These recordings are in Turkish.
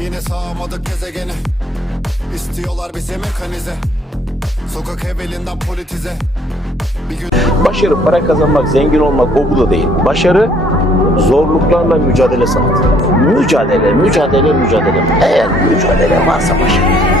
Yine sağamadık gezegeni İstiyorlar bizi mekanize. Sokak evvelinden politize Bir gün Başarı para kazanmak, zengin olmak o bu da değil. Başarı zorluklarla mücadele sanatı. Mücadele, mücadele, mücadele. Eğer mücadele varsa başarı.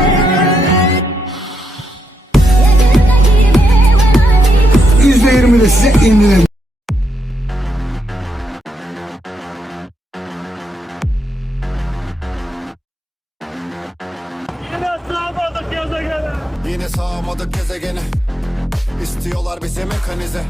%20 de size indirelim. Yine sağamadık gezegeni. İstiyorlar bizi mekanize.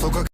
Sokak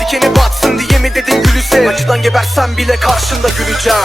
Dikeni batsın diye mi dedin gülüse Acıdan gebersen bile karşında güleceğim.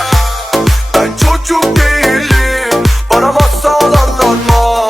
Ben çocuk değilim. Bana masal anlatma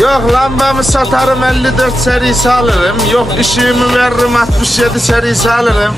Yok lambamı satarım 54 serisi alırım. Yok ışığımı veririm 67 serisi alırım.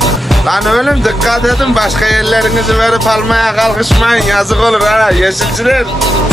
Lan oğlum dikkat edin başka yerlerinizi verip almaya kalkışmayın yazık olur ha yeşilciler.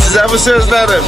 Size bu sözlerim.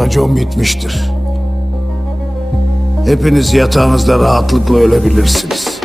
Racon bitmiştir. Hepiniz yatağınızda rahatlıkla ölebilirsiniz.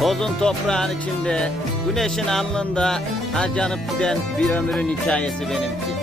Tozun toprağın içinde, güneşin alnında harcanıp giden bir ömrün hikayesi benimki.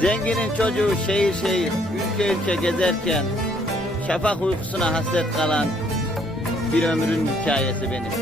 Zenginin çocuğu şehir şehir, ülke ülke gezerken şafak uykusuna hasret kalan bir ömrün hikayesi benimki.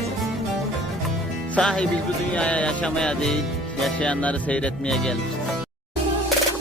Sahi biz bu dünyaya yaşamaya değil, yaşayanları seyretmeye gelmişiz.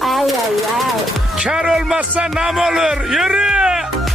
Ay ay ay. Kar olmazsa nam olur yürü.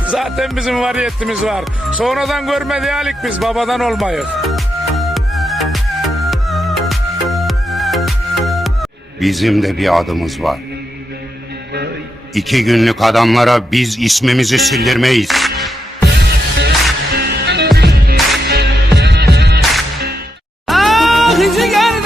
Zaten bizim variyetimiz var. Sonradan görmedi halik biz babadan olmayız. Bizim de bir adımız var. İki günlük adamlara biz ismimizi sildirmeyiz. Running together.